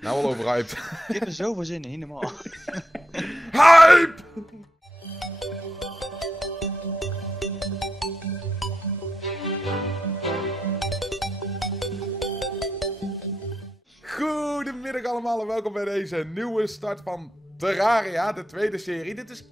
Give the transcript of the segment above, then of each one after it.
Nou al overhyped. Ik heb er zoveel zin in, normaal. Hype! Goedemiddag allemaal en welkom bij deze nieuwe start van Terraria, de tweede serie. Dit is 1.3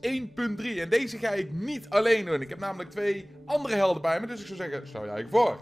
en deze ga ik niet alleen doen. Ik heb namelijk twee andere helden bij me, dus ik zou zeggen, stel jij voor.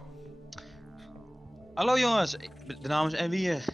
Hallo jongens, de naam is Enwier.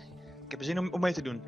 Ik heb er zin om, om mee te doen.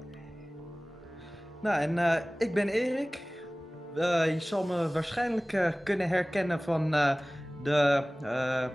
Nou, en eh, ik ben Erik. Eh, je zal me waarschijnlijk eh, kunnen herkennen van eh, de eh,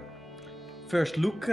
First Look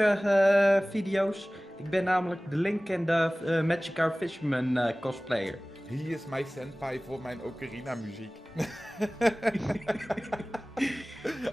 video's. Ik ben namelijk de Link en de eh, Magikarp Fisherman eh, cosplayer. Hier is mijn senpai voor mijn Ocarina muziek.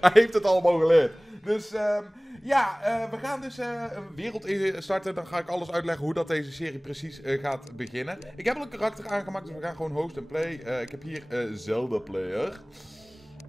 Hij heeft het allemaal geleerd. Dus ehm, ja, eh, we gaan dus eh, een wereld in- starten. Dan ga ik alles uitleggen hoe dat deze serie precies eh, gaat beginnen. Ik heb al een karakter aangemaakt, dus we gaan gewoon host en play. Eh, ik heb hier eh, Zelda Player.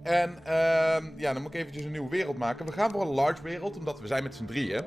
En ehm, ja, dan moet ik eventjes een nieuwe wereld maken. We gaan voor een large wereld, omdat we zijn met z'n drieën.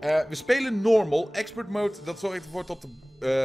Eh, we spelen normal. Expert mode, dat zorgt ervoor dat de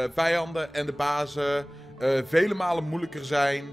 eh, vijanden en de bazen eh, vele malen moeilijker zijn.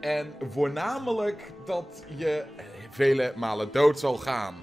En voornamelijk dat je eh, vele malen dood zal gaan.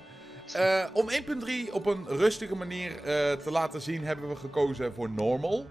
Eh, om 1.3 op een rustige manier eh, te laten zien, hebben we gekozen voor normal.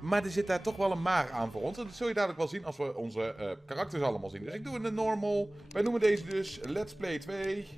Maar er zit daar toch wel een maar aan voor ons. En dat zul je dadelijk wel zien als we onze eh, karakters allemaal zien. Dus ik doe een normal. Wij noemen deze dus Let's Play 2.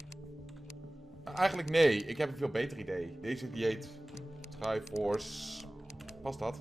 Nou, eigenlijk nee, ik heb een veel beter idee. Deze die heet Triforce. Past dat?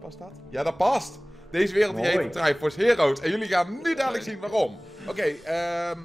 Past dat? Ja, dat past! Deze wereld die heet Triforce Heroes. En jullie gaan nu dadelijk zien waarom. Oké, ehm,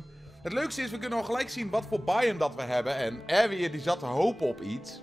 het leukste is, we kunnen al gelijk zien wat voor biome dat we hebben. En Erwier die zat te hopen op iets.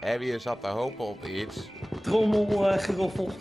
Erwier zat te hopen op iets. Trommel eh, geroffel.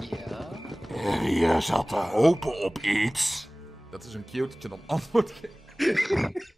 Ja. Je zat te hopen op iets. Dat is een cute dat je dan antwoord geeft.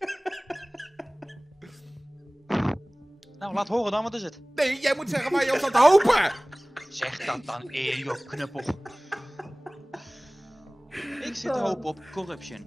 Nou, laat horen dan, wat is het? Nee, jij moet zeggen waar je op zat te hopen. Zeg dat dan, Erik, knuppel. Ik zit hopen op corruption.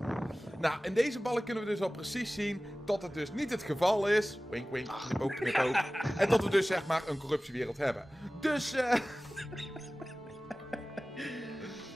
Nou, in deze ballen kunnen we dus al precies zien dat het dus niet het geval is. Wink, wink, knipoog, knipoog. En dat we dus zeg maar een corruptiewereld hebben. Dus, eh...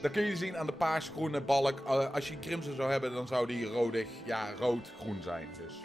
Dan kun je zien aan de paars-groene balk. eh, als je crimson zou hebben, dan zou die rodig, ja, rood-groen zijn. Dus.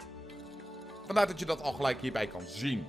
Vandaar dat je dat al gelijk hierbij kan zien.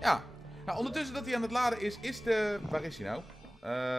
Ja. Nou, ondertussen dat hij aan het laden is, is de... Waar is hij nou? Eh...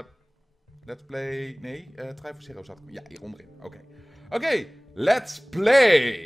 Let's play... Nee, eh Triforce Zero zat... Ja, hier onderin. Oké. Oké, let's play!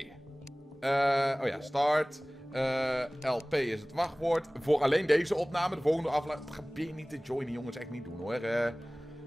Eh, oh ja, start. Eh, LP is het wachtwoord. Voor alleen deze opname. De volgende aflevering... Probeer niet te joinen, jongens. Echt niet doen, hoor.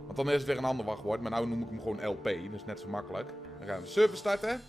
Want dan is het weer een ander wachtwoord. Maar nu noem ik hem gewoon LP. Is net zo makkelijk. Dan gaan we de server starten.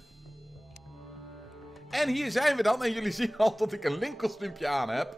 En hier zijn we dan. En jullie zien al dat ik een Link kostuumpje aan heb.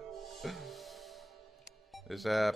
Dus, eh...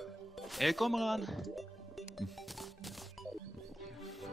Ik kom eraan.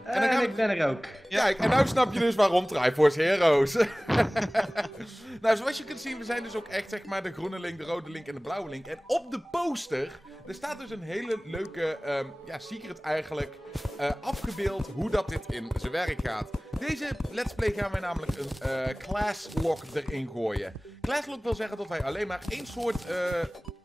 Dan En, we- ik ben er ook. Kijk, en nu snap je dus waarom Triforce Heroes. nou, zoals je kunt zien, we zijn dus ook echt zeg maar de groene link, de rode link en de blauwe link. En op de poster, er staat dus een hele leuke, ehm, ja, secret eigenlijk, eh, afgebeeld hoe dat dit in zijn werk gaat. Deze Let's Play gaan wij namelijk een eh class lock erin gooien. Class lock wil zeggen dat wij alleen maar één soort eh,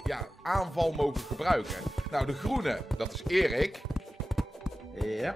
ja, aanval mogen gebruiken. Nou, de groene, dat is Erik. Ja.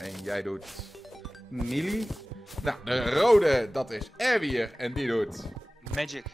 En jij doet Millie. nou, de rode, dat is Erwier en die doet... Magic.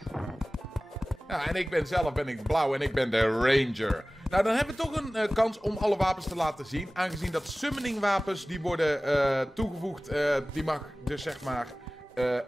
Ja, en ik ben zelf ben ik blauw en ik ben de Ranger. Nou, dan hebben we toch een eh, kans om alle wapens te laten zien. Aangezien dat summoning wapens, die worden eh, toegevoegd. eh, die mag dus zeg maar...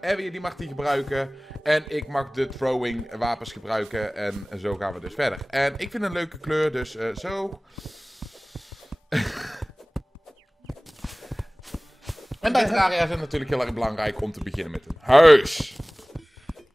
Erwier, die mag die gebruiken. En ik mag de throwing wapens gebruiken. En zo gaan we dus verder. En ik vind een leuke kleur, dus zo... En bij Terraria is het natuurlijk heel erg belangrijk om te beginnen met een huis.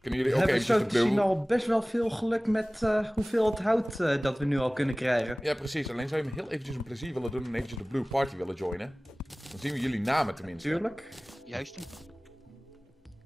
Kunnen jullie We ook hebben eventjes zo de te zien al best wel veel geluk met eh, hoeveel het hout eh, dat we nu al kunnen krijgen. Ja, precies. Alleen zou je me heel eventjes een plezier willen doen en eventjes de Blue Party willen joinen. Dan zien we jullie namen tenminste. Tuurlijk. Juist.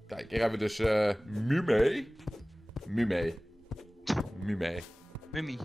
Kijk, hier hebben we dus eh Mume. Mume. Mume. Mummy.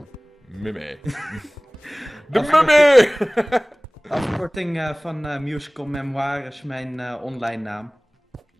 Mume. De Mume! Afkorting eh, van eh, Musical Memoir is mijn eh, online naam.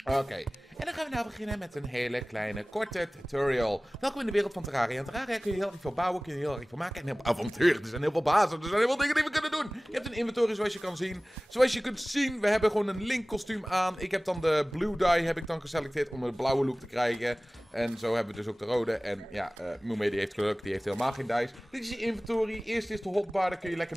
Oké. En dan gaan we nou beginnen met een hele kleine, korte tutorial. Welkom in de wereld van Terraria. In Terraria kun je heel erg veel bouwen, kun je heel erg veel maken. En heel avonturen. Er zijn heel veel bazen, er zijn heel veel dingen die we kunnen doen. Je hebt een inventory zoals je kan zien. Zoals je kunt zien, we hebben gewoon een Link kostuum aan. Ik heb dan de blue dye heb ik dan geselecteerd om een blauwe look te krijgen. En zo hebben we dus ook de rode. En ja, uh, Moomee die heeft geluk, die heeft helemaal geen dice. Dit is je inventory. Eerst is de hotbar, daar kun je lekker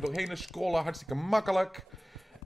doorheen scrollen. Hartstikke makkelijk.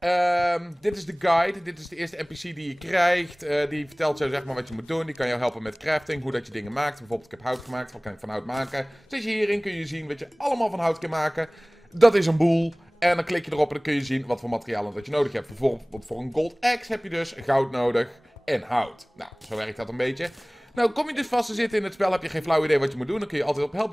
Um, dit is de guide. Dit is de eerste NPC die je krijgt. Uh, die vertelt jou zeg maar wat je moet doen. Die kan jou helpen met crafting, hoe dat je dingen maakt. Bijvoorbeeld, ik heb hout gemaakt. Wat kan ik van hout maken? Zit je hierin kun je zien wat je allemaal van hout kan maken. Dat is een boel. En dan klik je erop en dan kun je zien wat voor materialen dat je nodig hebt. Bijvoorbeeld voor een gold axe heb je dus goud nodig en hout. Nou, zo werkt dat een beetje. Nou, kom je dus vast te zitten in het spel, heb je geen flauw idee wat je moet doen. Dan kun je altijd op help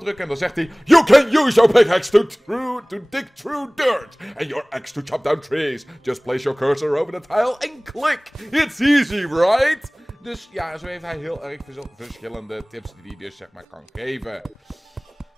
drukken en dan zegt hij... You can use your pickaxe to, through, to dig through dirt. And your axe to chop down trees. Just place your cursor over the tile and click. It's easy, right? Dus ja, zo heeft hij heel erg verschillende tips die hij dus zeg maar kan geven.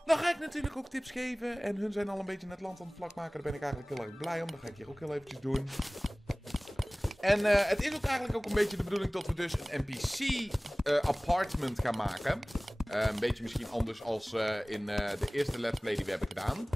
Dan ga ik natuurlijk ook tips geven. En hun zijn al een beetje net land aan het vlak maken. Daar ben ik eigenlijk heel erg blij om. Dat ga ik hier ook heel eventjes doen. En uh, het is ook eigenlijk ook een beetje de bedoeling dat we dus een NPC-apartment uh, gaan maken. Uh, een beetje misschien anders als in de eerste Let's Play die we hebben gedaan.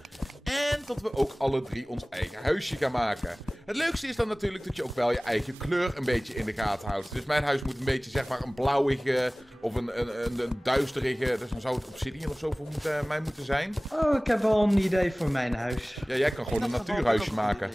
En dat we ook alle drie ons eigen huisje gaan maken. Het leukste is dan natuurlijk dat je ook wel je eigen kleur een beetje in de gaten houdt. Dus mijn huis moet een beetje zeg maar een blauwige of een, een, een, een duisterige, dus dan zou het obsidian of zo voor moeten, mij moeten zijn. Oh, ik heb wel een idee voor mijn huis. Ja, jij kan gewoon een natuurhuisje maken.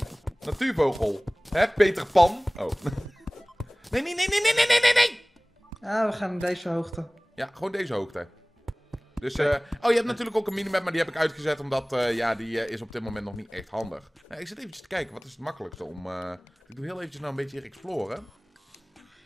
Natuurvogel. Hè, Peter Pan? Oh. Nee, nee, nee, nee, nee, nee, nee, nee! Ah, we gaan naar deze hoogte. Ja, gewoon deze hoogte. Dus, uh, oh, je hebt natuurlijk ook een minimap, maar die heb ik uitgezet omdat, uh, ja, die uh, is op dit moment nog niet echt handig. ik zit eventjes te kijken, wat is het makkelijkste om... ik doe heel eventjes nou een beetje hier exploren.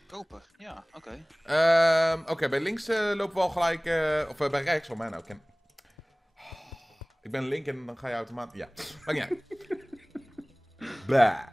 Koper, ja, oké. Okay. Ehm, oké, bij links lopen we al gelijk, of bij rechts, oh mij nou, ken... Ik ben link en dan ga je automatisch, ja, maakt niet uit. Blah.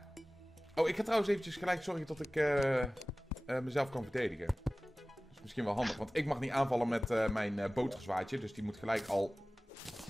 Oh, ik ga trouwens eventjes gelijk zorgen dat ik uh, uh, mezelf kan verdedigen. Misschien wel handig, want ik mag niet aanvallen met uh, mijn bootgezwaadje. Dus die moet gelijk al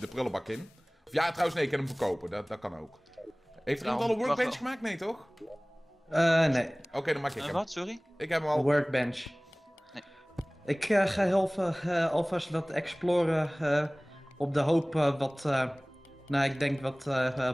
de prullenbak in. Of ja, trouwens nee, ik kan hem verkopen. Dat, dat kan ook. Heeft er iemand al een workbench gemaakt? Nee, toch? Eh, nee. Oké, okay, dan maak ik hem. Wat, sorry? Ik heb hem al. Workbench. Nee. Ik ga helpen alvast wat exploren op de hoop wat... nou, ik denk wat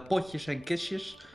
potjes en kistjes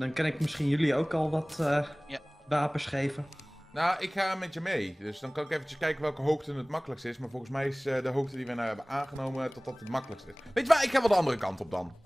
dan kan ik misschien jullie ook al wat uh, ja. wapens geven. Nou, ik ga met je mee. Dus dan kan ik eventjes kijken welke hoogte het makkelijkst is. Maar volgens mij is uh, de hoogte die we nou hebben aangenomen tot dat het makkelijkst is. Weet je waar? Ik ga wel de andere kant op dan.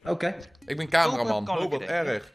Oké. Okay. Ik ben cameraman. Oh, wat erg.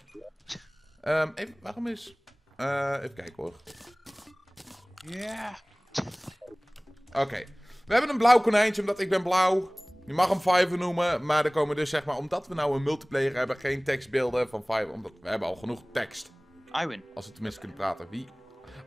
Um, even, waarom is... Uh, even kijken hoor. Ja. Yeah. Oké. Okay. We hebben een blauw konijntje, omdat ik ben blauw. Je mag hem Fiverr noemen, maar er komen dus zeg maar, omdat we nou een multiplayer hebben, geen tekstbeelden van Fiverr, omdat we hebben al genoeg tekst. Iwin. Als we tenminste kunnen praten. Wie?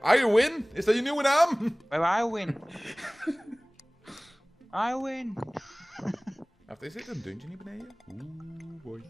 Iwin? Is dat je nieuwe naam? Bij Iwin. Iwin. Wacht, is dit een dungeon hier beneden? Oeh, boy.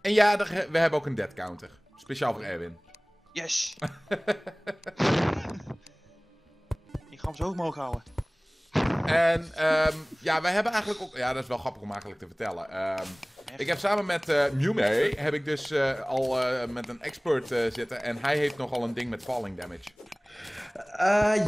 En ja, we hebben ook een dead counter. Speciaal voor Erwin. Yes! Ik ga hem zo hoog mogen houden. En um, ja, wij hebben eigenlijk ook... Ja, dat is wel grappig om eigenlijk te vertellen. Um, ik heb samen met uh, Mume, heb ik dus uh, al uh, met een expert uh, zitten. En hij heeft nogal een ding met falling damage. Uh,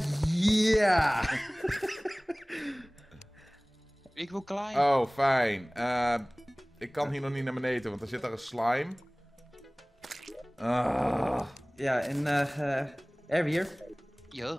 ja. ik wil klein. Oh, fijn. Uh, ik kan hier nog niet naar beneden, want er zit daar een slime. Ah. Ja, en eh... er weer. Ja.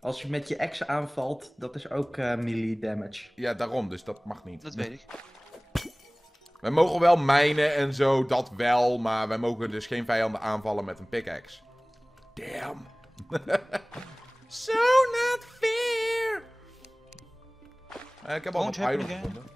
Als je met je ex aanvalt, dat is ook uh, melee damage. Ja, daarom, dus dat mag niet. Dat weet ik. Wij mogen wel mijnen en zo, dat wel, maar wij mogen dus geen vijanden aanvallen met een pickaxe. Damn. so not fair. Uh, ik heb al wat iron gevonden.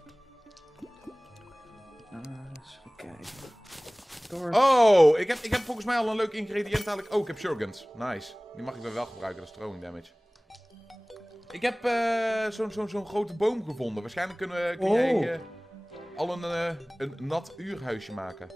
Uh, even kijken. Oh, ik heb, ik heb volgens mij al een leuk ingrediënt eigenlijk. Oh, ik heb shurgans. Nice. Die mag ik wel gebruiken, dat is throwing damage. Ik heb uh, zo'n zo, zo grote boom gevonden. Waarschijnlijk kunnen, kun oh. jij uh, al een, uh, een nat uurhuisje maken.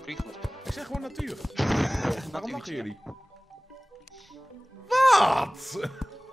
Goed. Ik zeg gewoon natuur. Waarom lachen jullie? Wat?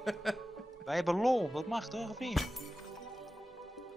Wij hebben lol, dat mag toch of niet?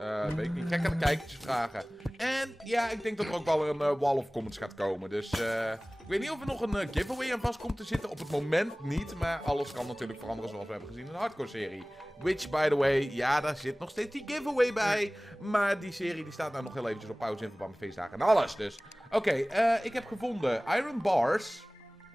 Uh, weet ik niet. Gek aan de kijkertjes vragen. En ja, ik denk dat er ook wel een uh, wall of comments gaat komen. Dus uh, Ik weet niet of er nog een eh, giveaway aan vast komt te zitten. Op het moment niet, maar alles kan natuurlijk veranderen zoals we hebben gezien in de hardcore-serie. Which, by the way, ja, daar zit nog steeds die giveaway bij. Maar die serie die staat nou nog heel eventjes op pauze in verband met feestdagen en alles. Dus, oké, eh, ik heb gevonden Iron Bars.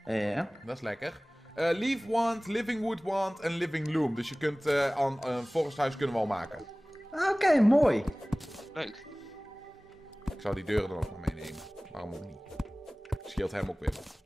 Ja. Dat is lekker. Eh Leaf Wand, Living Wood Wand en Living Loom. Dus je kunt eh, aan een foresthuis kunnen we al maken. Oké, mooi. Leuk. Ik zou die deuren dan ook nog meenemen. Waarom ook niet? Scheelt hem ook weer wat.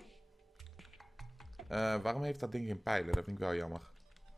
Eh, waarom heeft dat ding geen pijlen? Dat vind ik wel jammer.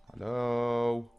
Hallo?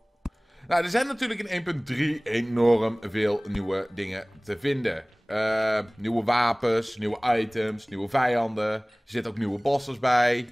Nou, er zijn natuurlijk in 1.3 enorm veel nieuwe dingen te vinden. Eh, nieuwe wapens, nieuwe items, nieuwe vijanden. Er zitten ook nieuwe bosses bij.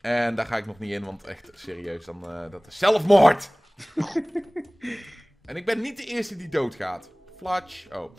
En daar ga ik nog niet in, want echt serieus, dan, eh, dat is zelfmoord! en ik ben niet de eerste die doodgaat. Flatch. Oh.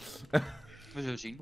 We zullen zien.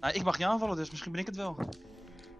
Nou, ik mag je aanvallen, dus misschien ben ik het wel.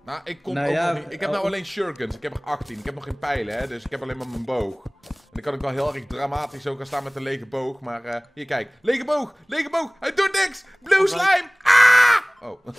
Nou, ik kom Nou ook ja, nog niet. Ik heb oh. nou alleen shurikens. Ik heb er 18. Ik heb nog geen pijlen, hè. Dus ik heb alleen maar mijn boog. En dan kan ik wel heel erg dramatisch ook gaan staan met een lege boog. Maar eh, hier, kijk. Lege boog! Lege boog! Hij doet niks! Blue Alright. slime! Ah! Oh.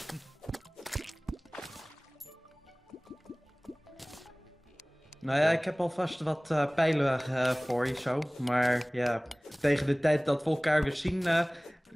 Nou ja, ik heb alvast wat eh, pijlen eh, voor je zo. Maar ja, tegen de tijd dat we elkaar weer zien, eh,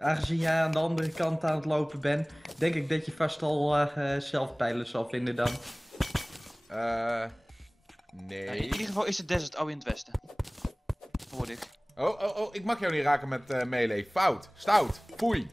aangezien jij aan de andere kant aan het lopen bent, denk ik dat je vast al eh, eh, zelf pijlen zal vinden dan. Eh. Ja, in nee. ieder geval is de desert al in het westen. Hoorde ik. Oh, oh, oh. Ik mag jou niet raken met eh melee. Fout. Stout. Foei.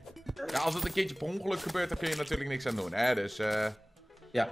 Ja, als het een keertje per ongeluk gebeurt, dan kun je natuurlijk niks aan doen, hè. Dus, eh. Ja.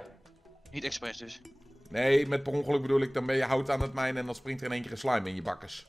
Niet expres dus. Nee, met per ongeluk bedoel ik, dan ben je hout aan het mijnen en dan springt er in één keer een slime in je bakkes.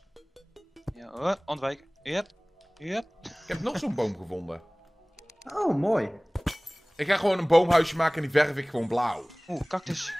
Ja, uh, ontwijk. Yep. Yep. Ik heb nog zo'n boom gevonden. Oh, mooi. Ik ga gewoon een boomhuisje maken en die verf ik gewoon blauw. Oeh, cactus.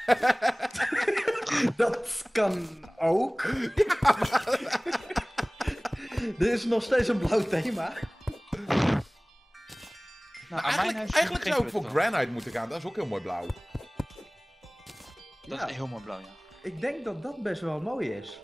Dat kan ook. Dit is nog steeds een blauw thema. Nou, eigenlijk zou ik voor granite moeten gaan, dat is ook heel mooi blauw. Dat Ja. is heel mooi blauw, ja. Ik denk dat dat best wel mooi is.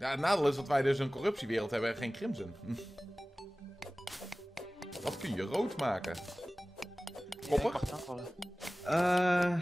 Ja, het nadeel is dat wij dus een corruptiewereld hebben en geen crimson. Wat kun je rood maken? Ja, Kopper? ik mag het aanvallen. Eh,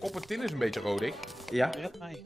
Koppertin is een beetje rodig. ja. Red mij.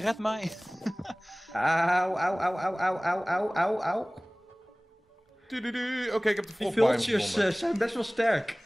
Red mij. Auw, auw, auw, auw, auw, auw, auw, auw, auw. Tududu. Oké, ik heb de Die vultjes eh, zijn best wel sterk.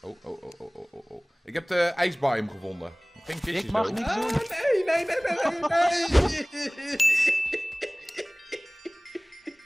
Oh, oh, oh, oh, oh, oh. Ik heb de ijsbiome gevonden. Geen visjes Ik mag niks doen. Ah, nee, nee, nee, nee, nee, nee.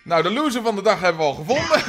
Nou, de loser van de dag hebben we al gevonden.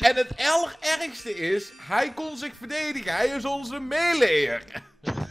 En het ergste is, hij kon zich verdedigen. Hij is onze meleeër.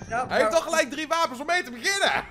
Ja, Hij heeft toch gelijk drie wapens om mee te beginnen.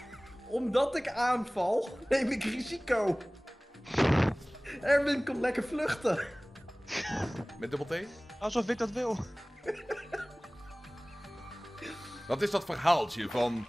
Omdat ik aanval, neem ik risico. Erwin kon lekker vluchten. Met dubbel T? Alsof ik dat wil. Dat is dat verhaaltje van...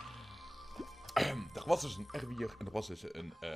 er was dus een erwier en er was dus een... eh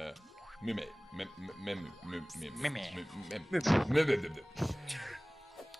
Mime. Mem- mem- mem- mem- mem- Memme. mem- mem- mem- mem- mem-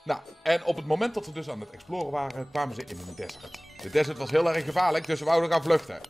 Nou, en op het moment dat ze dus aan het exploren waren, kwamen ze in een desert. De desert was heel erg gevaarlijk, dus ze wouden gaan vluchten.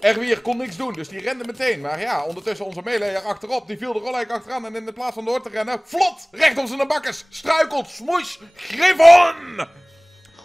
Erwier kon niks doen, dus die rende meteen. Maar ja, ondertussen onze meeleer achterop, die viel er gelijk achteraan. En in de plaats van door te rennen, vlot, recht op zijn bakkes, struikelt, smoes, griffon!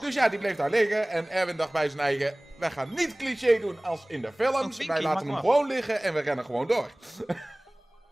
Dus ja, die bleef daar liggen. En Erwin dacht bij zijn eigen, wij gaan niet cliché doen als in de films. Oh, wij laten hem gewoon liggen en we rennen gewoon door.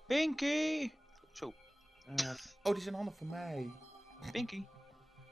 Pinky. Zo, Eh, Oh, die zijn handig voor mij. Pinky.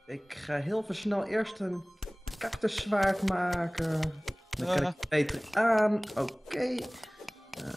ik ga heel veel snel eerst een cactuszwaard maken. Dan kan Ja. ik beter aan. Oké.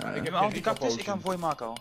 Maar ik Ik heb al die cactus, ik ga hem voor je maken al.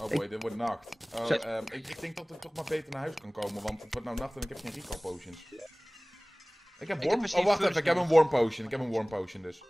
Oh boy, dit wordt nacht. Oh, ehm, ik, ik denk dat ik toch maar beter naar huis kan komen, want het wordt nou nacht en ik heb geen Rico potions. Ik heb Ik warm... heb oh, wacht even, ik heb een warm potion. Ik heb een warm potion dus.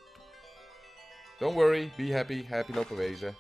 Don't worry, be happy, happy lopen wezen.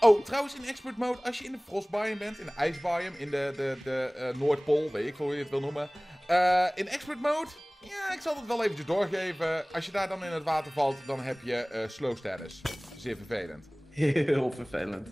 Oh, trouwens in expert mode, als je in de frostbiome bent, in de ijsbiome, in de, de, de eh, Noordpool, weet ik hoe je het wil noemen. eh, in expert mode, ja, ik zal het wel eventjes doorgeven. Als je daar dan in het water valt, dan heb je eh, slow status. Zeer vervelend. Heel vervelend.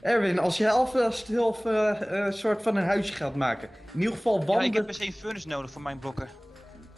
Erwin, als jij alvast heel eh, soort van een huisje gaat maken. In ieder geval Ja, wandelen. ik heb per se een furnace nodig voor mijn blokken.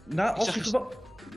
Nou, als zeg je gewo-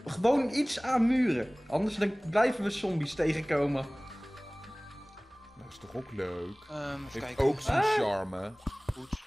gewoon iets aan muren. Anders dan blijven we zombies tegenkomen. Nou, is toch ook leuk? Ehm even Heeft kijken. ook zijn Ah. charme. Goed.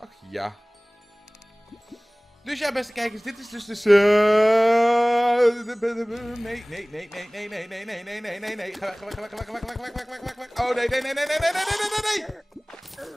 Ach ja. Dus ja, beste kijkers, dit is dus de... Nee, nee, nee, nee, nee, nee, nee, nee, nee, nee, nee, nee. Ga weg, ga weg, ga weg, ga weg, ga weg, ga weg, ga weg, ga weg, ga weg. Oh, nee, nee, nee, nee, nee, nee, nee, nee, nee, nee,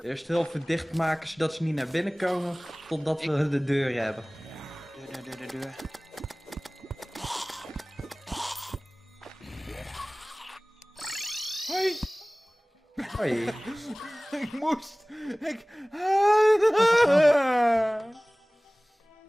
nee. Eerst heel veel dichtmaken zodat ze niet naar binnen komen. Totdat we de deur hebben. Deur, deur, deur, deur, deur. Hoi. Hoi. Ik moest. Ik.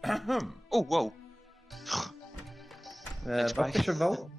Oh, wow. Eh, wat is er wel?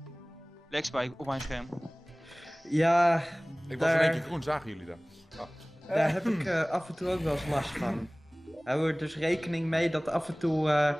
Lex bij op mijn scherm. Ja, Ik was in één keer daar, groen, zagen jullie dat? Oh. daar heb ik eh, af en toe ook wel eens last van. Hou er dus rekening mee dat af en toe eh,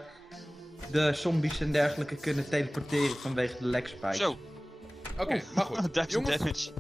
de zombies en dergelijke kunnen teleporteren vanwege de lekspike. Zo, Oké, maar goed. 1000 Jongens, damage.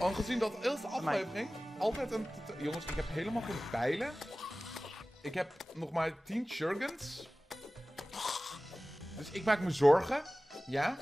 aangezien dat eerste aflevering altijd een. Jongens, ik heb helemaal geen pijlen. Ik heb nog maar 10 shurgans. Dus ik maak me zorgen. Ja?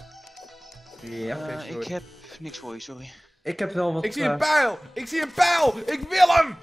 Ja. Oké, Eh, sorry. ik heb niks voor je, sorry. Ik heb wel wat... Ik zie eh, een pijl! Ik zie een pijl! Ik wil hem!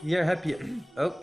Hier heb je... Oh.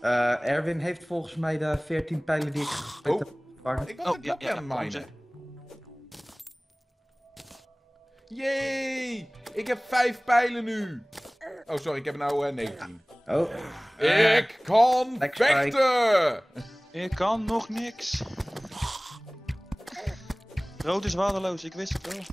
Eh, Erwin heeft volgens mij de 14 pijlen die ik gegooid Oh. heb gevangen. Ik was Oh, het ja, ja, aan het ja, minen. Yay! Ik heb 5 pijlen nu. Oh, sorry, ik heb er nou eh, 19. Oh. Ik kan vechten! Ik kan nog niks. Rood is waardeloos, ik wist het wel.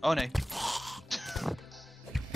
Oh nee.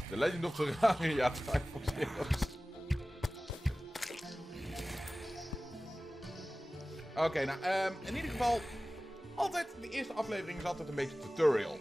The Legend of Terraria 5 voor Zero's. Oké, nou, ehm, in ieder geval, altijd, de eerste aflevering is altijd een beetje tutorial.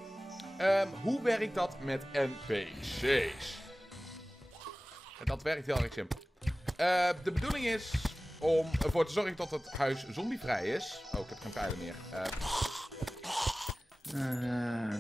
Ehm, hoe werkt dat met NPC's? Dat werkt heel erg simpel. Eh, de bedoeling is om ervoor te zorgen dat het huis zombievrij is. Oh, ik heb geen pijlen meer. Eh, Eh,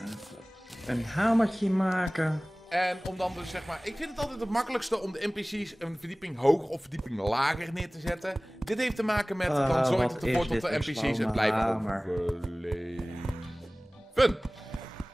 een hamertje maken. En om dan dus zeg maar, ik vind het altijd het makkelijkste om de NPC's een verdieping hoger of verdieping lager neer te zetten. Dit heeft te maken met, Ah, dan zorgt het ervoor dat de NPC's het blijven overleven.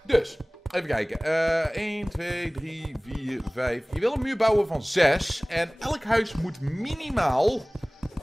Dus, even kijken. Eh 1, 2, 3, 4, 5. Je wil een muur bouwen van 6. En elk huis moet minimaal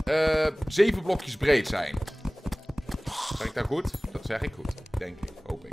eh 7 blokjes breed zijn. Zeg ik dat goed? Dat zeg ik goed, denk ik, hoop ik.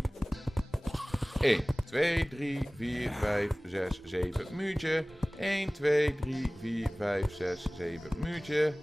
1, 2, 3, 4, 5, 6, 7 muurtje. 1, 2, 3, 4, 5, 6, 7 muurtje.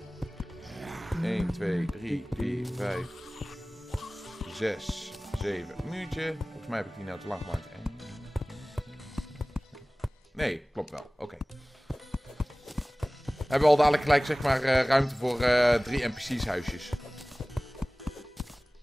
1, 2, 3, 4, 5, 6, 7 muurtje. Volgens mij heb ik die nou te lang gemaakt. Nee, klopt wel. Oké. Hebben we al dadelijk gelijk zeg maar eh, ruimte voor eh, drie NPC's huisjes.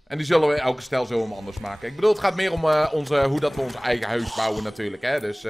En die zullen we elke stijl zo om anders maken. Ik bedoel, het gaat meer om eh, onze, hoe dat we ons eigen huis bouwen natuurlijk. Hè? Dus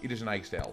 ieder zijn eigen stijl.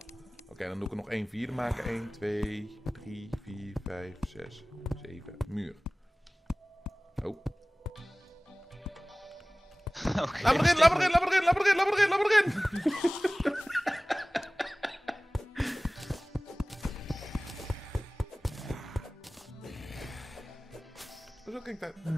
Oké, dan doe ik er nog één vierde maken. 1, 2, 3, 4, 5, 6, 7. Muur. Oh. Oké. Laat me erin, laat me erin, laat me erin, laat me erin, laat me erin, laat me erin. Zo kijk dat. Eh,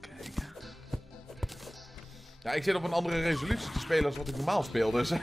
kijken. Ja, ik zit op een andere resolutie te spelen als wat ik normaal speel, dus...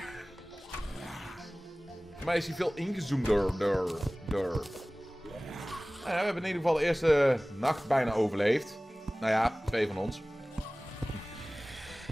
Voor mij is hij veel ingezoomder. Der, der. Nou ja, we hebben in ieder geval de eerste nacht bijna overleefd. Nou ja, twee van ons.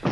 Dat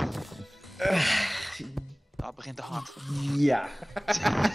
Ah, begint te hard. Ja.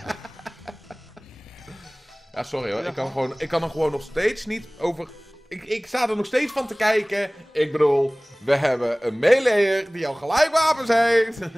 Ja, sorry hoor. Ik kan, gewoon, ik kan er gewoon nog steeds niet over... Ik, ik sta er nog steeds van te kijken. Ik bedoel, we hebben een meleeër die al gelijk wapens heeft.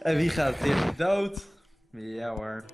En wie gaat eerst dood? Ja hoor.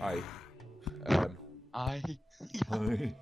Hi. Ehm, Ai. hi.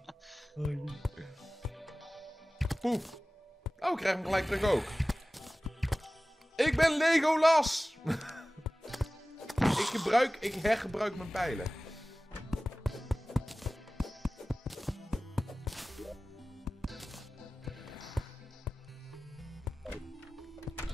Poef. Oh, ik krijg hem gelijk terug ook. Ik ben Legolas! ik gebruik, ik hergebruik mijn pijlen.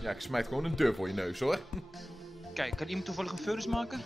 Ja, ik smijt gewoon een deur voor je neus hoor. Kijk, kan iemand toevallig een furnace maken?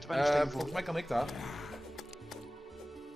Te weinig Eh, voor. volgens mij kan ik dat.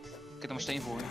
Ik heb nog een steen voor je.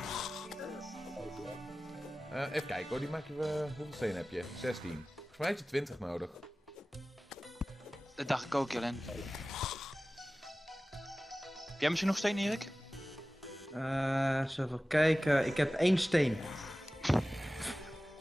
Eh, even kijken hoor, die maak je... hoeveel steen heb je? 16. Volgens mij heb je 20 nodig. Dat dacht ik ook, Jelen. Heb jij misschien nog steen, Erik? Eh, eens even kijken. Ik heb één steen.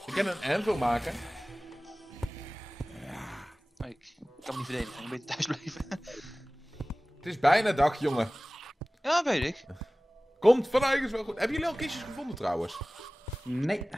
Ik kan een anvil maken. Kan me niet verdedigen, ik moet beter thuis blijven. Het is bijna dag, jongen. ja, weet ik. Komt van is wel goed. Hebben jullie al kistjes gevonden trouwens? Nee.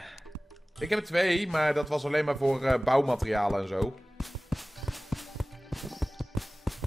Ik heb er twee, maar dat was alleen maar voor eh, bouwmaterialen en zo.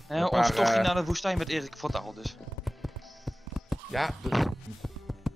Eh, Een ons paar, tochtje eh, naar de woestijn met Erik fataal dus. Ja, dus... Dan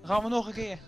gaan we nog een keer.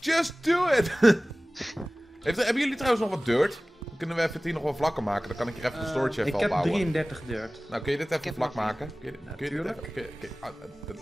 Just do it! Heeft, hebben jullie trouwens nog wat dirt? Kunnen we even het hier nog wel vlakker maken. Dan kan ik hier even de Eh, storage even Ik al heb bouwen. 33 dirt. Nou, kun je dit even vlak maken? Kun je, kun je dit Natuurlijk. even... kun je- kun je- ah, dat-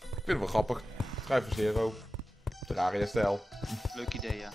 Ik vind het wel grappig. Schrijf voor Zero. Terraria-stijl. Leuk idee, ja.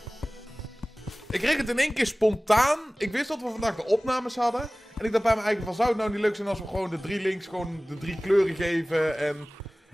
Ik kreeg het in één keer spontaan. Ik wist dat we vandaag de opnames hadden. En ik dacht bij mijn eigen van, zou het nou niet leuk zijn als we gewoon de drie links gewoon de drie kleuren geven. En,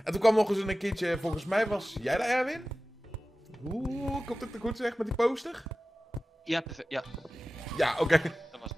en toen kwam nog eens een keertje, volgens mij was jij daar Erwin? Oeh, komt het goed zeg met die poster? Ja, perfect. Ja, Ja, oké. dat was het.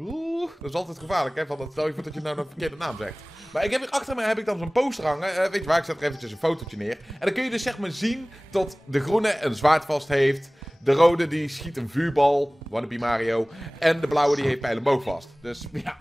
Oeh, dat is altijd gevaarlijk hè, van dat stel je voor dat je nou een verkeerde naam zegt. Maar ik heb hier achter me heb ik dan zo'n poster hangen. Eh, weet je waar, ik zet er eventjes een fotootje neer. En dan kun je dus zeg maar zien dat de groene een zwaard vast heeft. De rode die schiet een vuurbal, wannabe Mario. En de blauwe die heeft pijlenboog vast. Dus ja.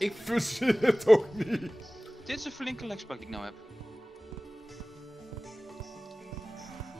Ik verzin het toch niet. Dit is een flinke legspak die ik nou heb.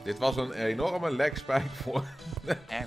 Dit was een enorme legspijk voor... Eh,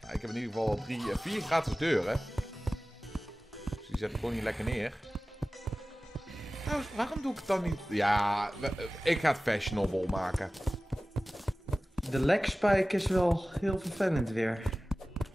Ja, ik heb in ieder geval drie, eh, vier gratis deuren. Dus die zet ik gewoon niet lekker neer. Nou, waarom doe ik het dan niet? Ja, eh, ik ga het fashionable maken. De legspike is wel heel vervelend weer.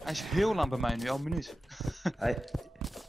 hij is heel lang bij mij nu, al een minuut. Hij,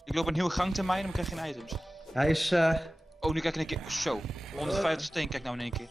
Ik loop een heel gang te mijnen, maar ik krijg geen items. hij is... eh, Oh, nu kijk ik in één keer. Zo, 150 steen, kijk nou in één keer.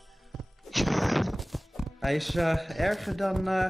hij is eh, erger dan, eh,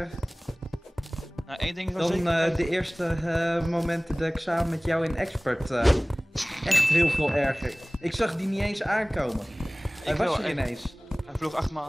eh, Nou, één ding is wel dan zeker. de eerste momenten dat ik samen met jou in Expert... echt heel veel erger. Ik zag die niet eens aankomen. Hij was er en- ineens. Hij vloog achter me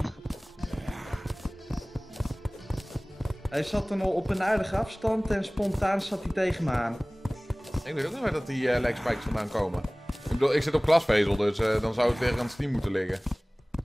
Hij zat dan al op een aardige afstand en spontaan zat hij tegen me aan. Ik weet ook niet waar dat die uh, legspikes vandaan komen. Ik bedoel, ik zit op glasvezel, dus eh, dan zou het weer aan Steam moeten liggen.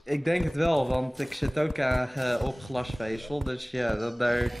Ik denk het wel, want ik zit ook aan, eh, op glasvezel, dus ja, dat, daar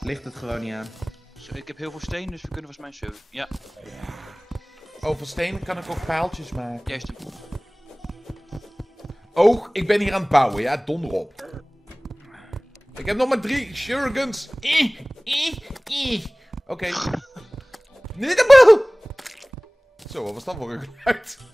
ligt het gewoon niet aan. Zo, ik heb heel veel steen, dus we kunnen volgens mij server. Ja, Oh, van stenen kan ik ook pijltjes maken. juist. Oog, ik ben hier aan het bouwen, ja? Donder op. Ik heb nog maar drie shurikens. Eh, eh, eh. Oké. Niet de boel! Zo, wat was dat voor een geluid?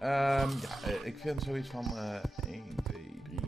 Ehm ja, eh, ik vind zoiets van eh 1, 2, 3,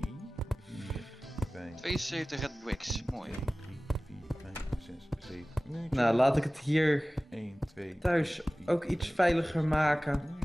4, 5, 72 red bricks, mooi. 2, 3, 4, 5, 6, 7, Nou, laat ik het hier 1, 2, thuis ook iets veiliger maken.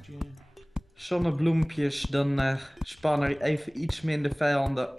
Zonnebloempjes, dan eh spannen er even iets minder vijanden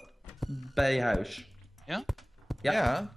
bij huis. Ja? Ja. ja.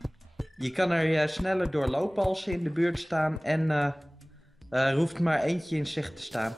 Je kan er eh, sneller doorlopen als ze in de buurt staan en eh, eh, er hoeft maar eentje in zicht te staan.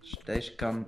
Dus deze kan...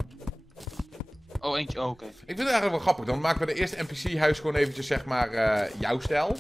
Oh, eentje, oh, oké. Ik vind het eigenlijk wel grappig. Dan maken we de eerste NPC-huis gewoon eventjes, zeg maar, eh, jouw stijl.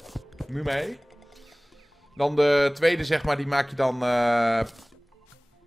Nu mee. Dan de tweede, zeg maar, die maak je dan... eh,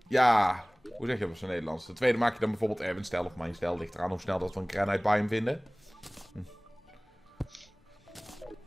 ja, hoe zeg je dat op zijn Nederlands? De tweede maak je dan bijvoorbeeld Erwin stijl of mijn stijl. Ligt eraan hoe snel dat we een kranheid bij hem vinden. Hm.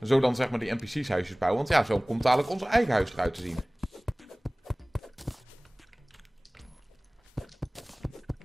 Zo dan, zeg maar, die NPC's huisjes bouwen. Want ja, zo komt dadelijk ons eigen huis eruit te zien.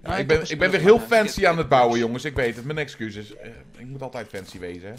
Ja, ik, ben, ik ben weer heel fancy aan het bouwen, jongens. Ik weet het, mijn excuses. Eh, ik moet altijd fancy wezen, hè.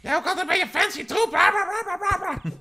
Jij ook altijd bij je fancy troep. Bla, bla, bla, bla, bla.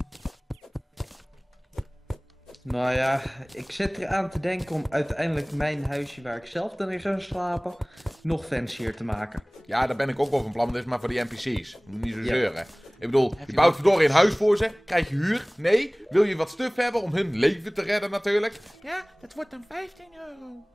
Nou ja, ik zit eraan te denken om uiteindelijk mijn huisje waar ik zelf dan in ga slapen, nog fancier te maken. Ja, daar ben ik ook wel van plan. maar Dit is maar voor die NPC's. Moet niet zo Ja. zeuren. Ik bedoel, je je bouwt ook- verdorie een huis voor ze. Krijg je huur? Nee. Wil je wat stuf hebben om hun leven te redden natuurlijk? Ja, dat wordt dan 15 euro.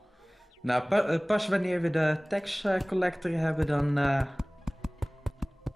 Nou, pa- eh, pas wanneer we de tax eh, collector hebben, dan, eh,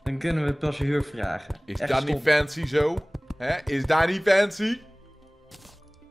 dan kunnen we pas huur vragen. Is Echt dat niet fancy zo? Hè? Is dat niet fancy?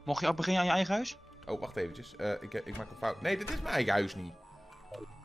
Mocht je al beginnen aan je eigen huis? Oh, wacht eventjes. Eh, ik, ik maak een fout. Nee, dit is mijn eigen huis niet.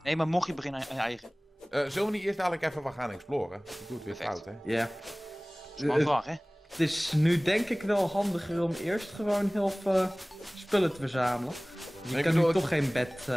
Nee, maar mocht je beginnen aan je eigen. Eh, zullen we niet eerst dadelijk even wat gaan exploren? Ik doe het weer Perfect. fout, hè? Ja. Dat is maar een Eh, vraag, hè? Het is nu denk ik wel handiger om eerst gewoon heel veel spullen te verzamelen. Je kan nu ik- toch geen bed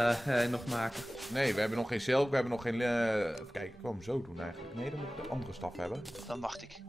nog maken. Nee, we hebben nog geen silk, we hebben nog geen... eh, Even kijken, ik wil hem zo doen eigenlijk. Nee, dan moet ik de andere staf hebben. Dan wacht ik.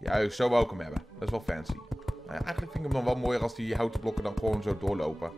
Juist, zo wou ik hem hebben. Dat is wel fancy. Nou ja, eigenlijk vind ik hem dan wel mooier als die houten blokken dan gewoon zo doorlopen.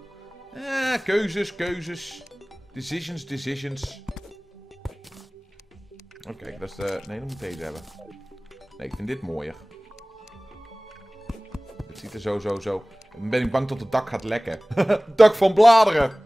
Eh, keuzes, keuzes. Decisions, decisions. Oké, dat is de... Nee, dan moet ik deze hebben. Nee, ik vind dit mooier. Het ziet er zo, zo, zo... Dan ben ik bang dat het dak gaat lekken. dak van bladeren!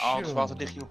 Alles water dicht, joh.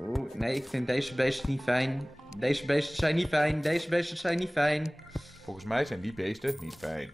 Oeh, nee, ik vind deze beesten niet fijn. Deze beesten zijn niet fijn. Deze beesten zijn niet fijn. Volgens mij zijn die beesten niet fijn.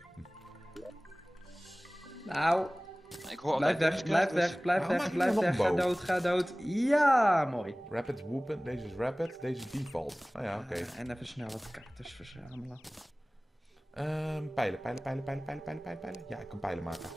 Nou, Ik hoor blijf weg, dus- blijf weg, blijf Waarom weg, blijf weg. Ga dood, ga dood. Ja, mooi. Rapid whooping, deze is rapid, deze is default. Nou ja, oké. En even snel wat cactus verzamelen. Ehm, pijlen, pijlen, pijlen, pijlen, pijlen, pijlen, pijlen, pijlen. Ja, ik kan pijlen maken.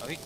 Hoi.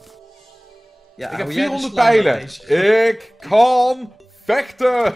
Ja, ik heb hou jij de 400 slang maar pijlen. Ik kan vechten.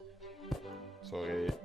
Sorry.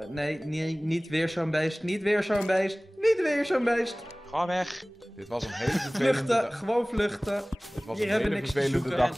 Eh, nee, niet, niet weer zo'n beest. Niet weer zo'n beest. Niet weer zo'n beest. Ga weg. Dit was een hele vervelende Vluchten, dag. gewoon vluchten. Dit was hier een hebben hele niks te vervelende dag.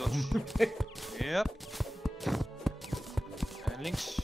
Yep. En links.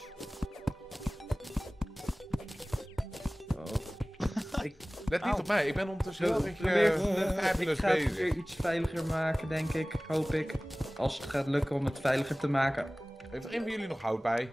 Oh. ik, Let niet Au. op mij, ik ben ondertussen heel erg probeer eh, ik ga het weer iets veiliger maken, denk ik. Hoop ik. Als het gaat lukken om het veiliger te maken. Heeft er een van jullie nog hout bij?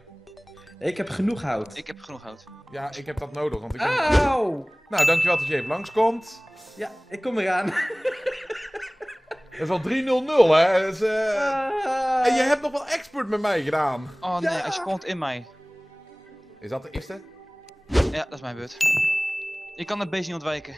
Ik heb genoeg hout. Ik heb genoeg hout. Ja, ik heb dat nodig, want ik ben... Auw! Nou, dankjewel dat je even langskomt. Ja, ik kom eraan. Het is al 3-0-0, hè? Het is, eh, Ah. En je hebt nog wel expert met mij gedaan. Oh nee, Ja. hij spawnt in mij. Is dat de eerste? Ja, dat is mijn beurt. Ik kan het beest niet ontwijken.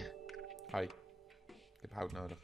Hi. Ik heb hout nodig.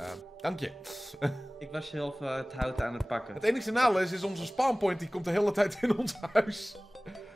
Ehm, dank je. Ik was heel veel het hout aan het pakken. Het enige nadeel is, is onze spawnpoint die komt de hele tijd in ons huis.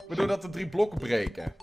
Waardoor dat de drie blokken breken.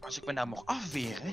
Als ik me nou mocht afweren.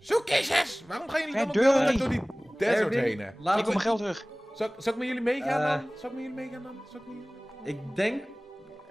Zo, kissers! Waarom gaan jullie dan door die desert Erwin, heen? hè? Ik wil mijn geld terug. Zal, zal ik met jullie meegaan Eh. dan? Zal ik met jullie meegaan dan? Zal ik met jullie- Ik denk...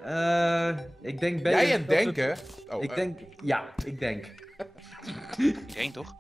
eh ik denk beter Jij en denken? Oh, Ik eh, denk... Ja, ik denk. Iedereen toch?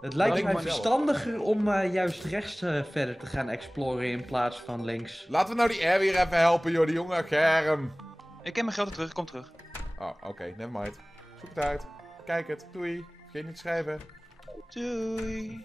Het lijkt mij verstandiger om eh, juist rechts verder te gaan exploren in plaats van links. Laten we nou die R weer even helpen, joh, die jonge Germ. Ik heb mijn geld terug, kom terug. Oh, oké, nevermind. Zoek het uit. Kijk het, doei. Vergeet niet te schrijven. Doei.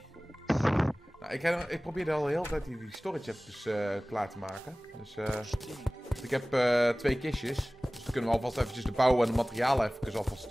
Nou, ik, heb- ik probeerde al de hele tijd die, die storage even eh, klaar te maken. Dus eh, ik heb eh, twee kistjes. Dus dan kunnen we alvast eventjes de bouw en de materialen even alvast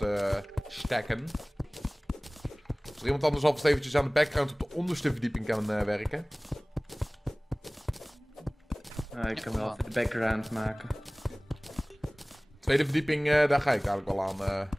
stacken. Als er iemand anders alvast eventjes aan de background op de onderste verdieping kan werken. Ik kan wel even de background maken. Tweede verdieping, daar ga ik dadelijk wel aan.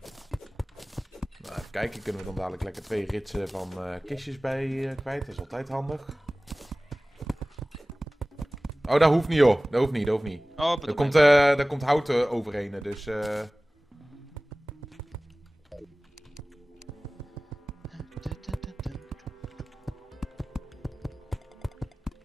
Kijken, kunnen we dan dadelijk lekker twee ritsen van eh, kistjes bij eh, kwijt. Dat is altijd handig. Oh, dat hoeft niet joh. Dat hoeft niet, dat hoeft niet. Oh, Daar komt, mij. eh daar komt hout overheen, dus... eh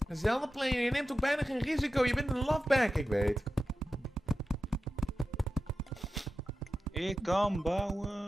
Zelda player, je neemt ook bijna geen risico. Je bent een lovebag, ik weet. Ik kan bouwen.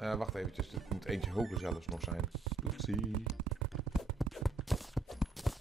Eh, wacht eventjes, dit moet eentje hoger zelfs nog zijn. Oepsie.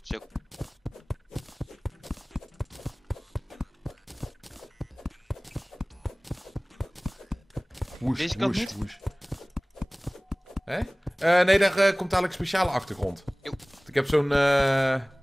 Zo. Deze kant woesh. Hè? Eh, nee, daar eh, komt dadelijk speciale achtergrond. Jo. Ik heb zo'n... eh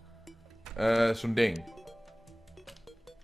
eh, zo'n ding.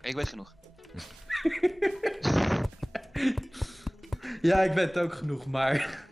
Ik weet genoeg. Ja, ik ben het ook genoeg, maar...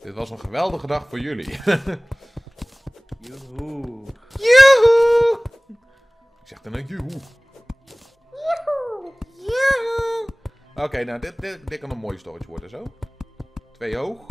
Dit was een geweldige dag voor jullie. Joehoe. Joehoe! Ik zeg dan een joehoe. Joehoe! Oké, nou, dit, dit, dit kan een mooie storage worden, zo. Twee hoog.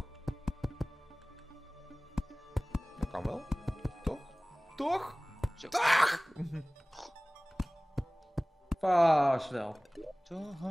Vast wel. Toch.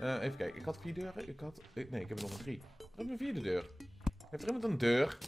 Eh, even kijken, ik had vier deuren. Ik had. ik- nee, ik heb er nog maar drie. Ik heb een vierde deur. Heeft er iemand een deur?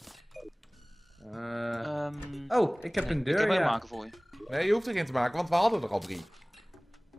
Eh, Ehm, oh, ik heb een Ik deur, heb hem ja. maken voor je. Nee, je hoeft er geen te maken, want we hadden er al drie.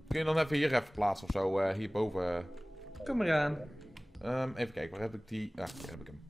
Kun je dan even hier even plaatsen of zo, eh, hierboven. Kom eraan. Ehm, even kijken, waar heb ik die? Ah, hier heb ik hem.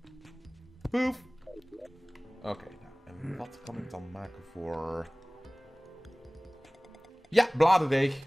Poef! Oké, nou, en wat kan ik dan maken voor... Ja, bladerdeeg.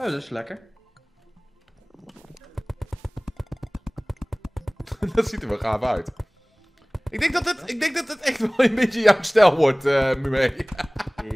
Oh, dat is lekker. dat ziet er wel gaaf uit. Ik denk dat het, ik denk dat het echt wel een beetje jouw stijl wordt, eh Mumee.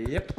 Yep.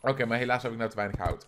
Oké, maar helaas heb ik nou te weinig hout.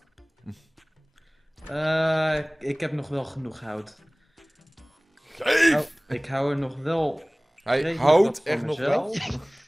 Eh, ik heb nog wel genoeg hout. Geef! Oh, ik hou er nog wel. Hij houdt echt nog wel.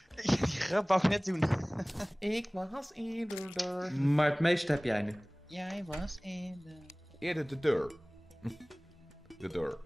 Grap wou ik net doen. Ik was eerder de... Maar het meeste heb jij nu. Jij was in de... Eerder de deur. De deur.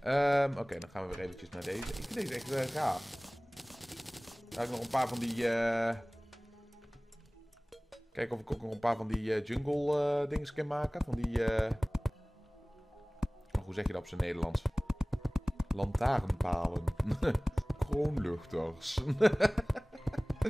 Ehm, Oké, dan gaan we weer eventjes naar deze. Ik vind deze echt eh, gaaf. Ga ik nog een paar van die... eh Kijken of ik ook nog een paar van die eh, jungle eh dinges kan maken. Van die... eh oh, hoe zeg je dat op zijn Nederlands? Lantaarnpalen. Kroonluchters.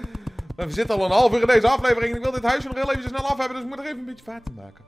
We zitten al een half uur in deze aflevering en ik wil dit huisje nog heel even snel af hebben, dus ik moet er even een beetje vaart in maken.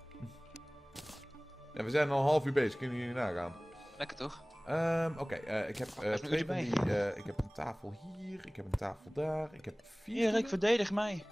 Ja, we zijn al een half uur bezig, kunnen jullie nagaan. Lekker toch? Ehm, Oké, eh, ik heb eh, twee iets van die, eh, ik heb een tafel hier, ik heb een tafel daar, ik heb vier... Erik, verdedig mij.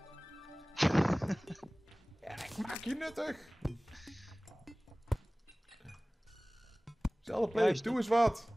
Ja, ik maak je nuttig! Zelfde place, Juist. doe eens wat!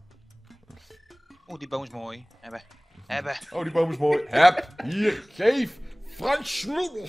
Oeh, die boom is mooi. Hebben. Hebben. Oh, die boom is mooi. Heb, hier, geef! Frans Snoel!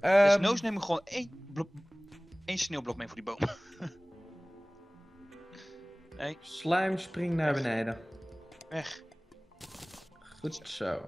Dus Ehm, Noos neem ik gewoon één, één sneeuwblok mee voor die boom. nee, Slime, spring naar beneden. weg. Goed zo.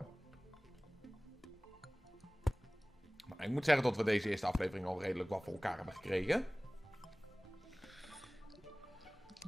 Maar ik moet zeggen dat we deze eerste aflevering al redelijk wel voor elkaar hebben gekregen.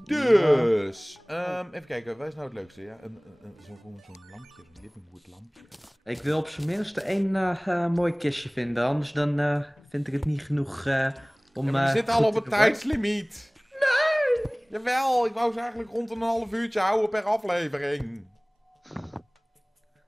Dus, ehm, even kijken, wat is nou het leukste? Ja, een, een, een- zo'n zo'n lampje, zo'n livingwood lampje. Ik wil op zijn minst één eh, eh, mooi kistje vinden, anders dan eh, vind ik het niet genoeg eh, om... Ja, we zitten al op een doen. tijdslimiet. Nee! Jawel, ik wou ze eigenlijk rond een half uurtje houden per aflevering.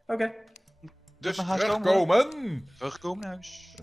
Oké. Dus terugkomen! Terugkomen naar huis.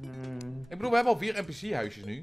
Hmm, Ik bedoel, we hebben al vier NPC-huisjes nu.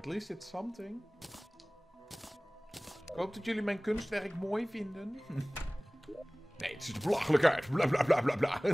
At least it's something. Ik hoop dat jullie mijn kunstwerk mooi vinden. Nee, het ziet er belachelijk uit. Bla bla bla bla bla.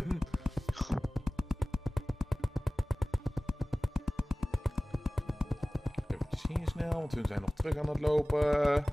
Hier snel, want hun zijn nog terug aan het lopen.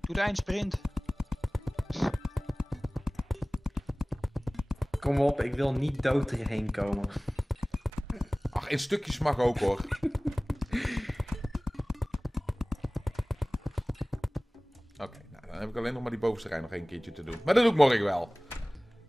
Doe de eindsprint. Kom op, ik wil niet dood erheen komen. In stukjes mag ook hoor. Oké, nou, dan heb ik alleen nog maar die bovenste rij nog een keertje te doen. Maar dat doe ik morgen wel.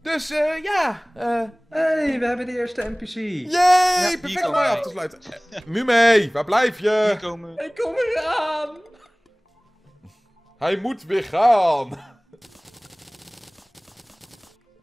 Dus eh, ja, eh hey, we hebben de eerste NPC. yay, hier perfect om mij af te sluiten. Eh, Mumee, waar blijf Hier je? komen. Ik kom eraan! Hij moet weer gaan.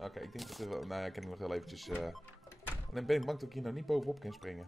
Oké, ik denk dat we wel... Nou ja, ik heb nog heel eventjes... eh Alleen ben ik bang dat ik hier nou niet bovenop kan springen.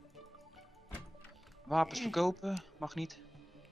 Wapens verkopen. Mag niet.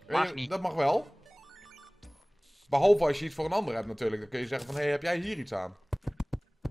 Mag je, niet. Dat mag wel. Behalve als je iets voor een ander hebt natuurlijk. Dan kun je zeggen van, hé, hey, heb jij hier iets aan?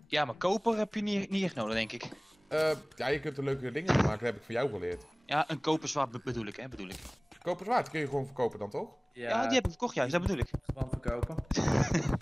Ja, maar koper heb je niet, niet echt nodig, denk ik. Eh, ja, je kunt er leuke dingen van maken. Dat heb ik van jou geleerd. Ja, een koperzwaard be- bedoel ik, hè, bedoel ik. Koper zwaard kun je gewoon verkopen dan, toch? Ja, die heb ik verkocht, juist, dat bedoel ik. Gewoon verkopen.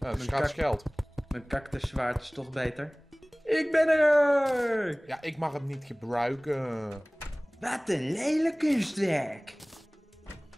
Ja, dat is gratis geld. Mijn cactuszwaard is toch beter? Ik ben er! Ja, ik mag het niet gebruiken. Wat een lelijk kunstwerk!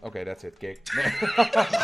Oké, that's it, kick. Nee.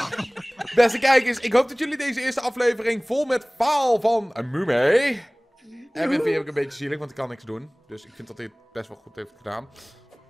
Beste kijkers, ik hoop dat jullie deze eerste aflevering vol met faal van een Mume. En vind ik een beetje zielig, want ik kan niks doen. Dus ik vind dat hij het best wel goed heeft gedaan.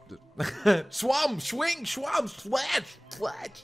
Swam, swing, swam, splash, splash.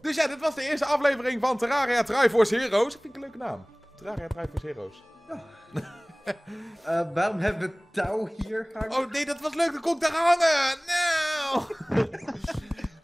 Dus ja, dit was de eerste aflevering van Terraria Triforce Heroes. Ik vind het een leuke naam. Terraria Triforce Heroes. Eh, waarom hebben we touw hier hangen? Oh nee, dat was leuk. Dan kon ik daar hangen. Nou.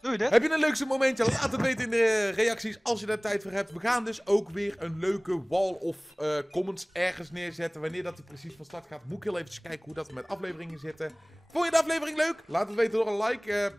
Doe je dat? Heb je een leukste momentje? Laat het weten in de reacties als je daar tijd voor hebt. We gaan dus ook weer een leuke wall of eh, comments ergens neerzetten. Wanneer dat die precies van start gaat, moet ik heel even kijken hoe dat met afleveringen zitten. Vond je de aflevering leuk? Laat het weten door een like. Eh,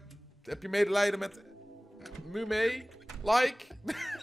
heb je medelijden met Mume? Like.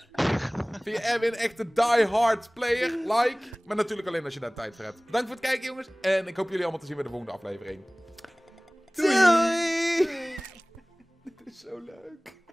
Vind je Erwin echt een die-hard player? Like. Maar natuurlijk alleen als je daar tijd voor hebt. Bedankt voor het kijken jongens. En ik hoop jullie allemaal te zien bij de volgende aflevering. Doei! Dit is zo leuk.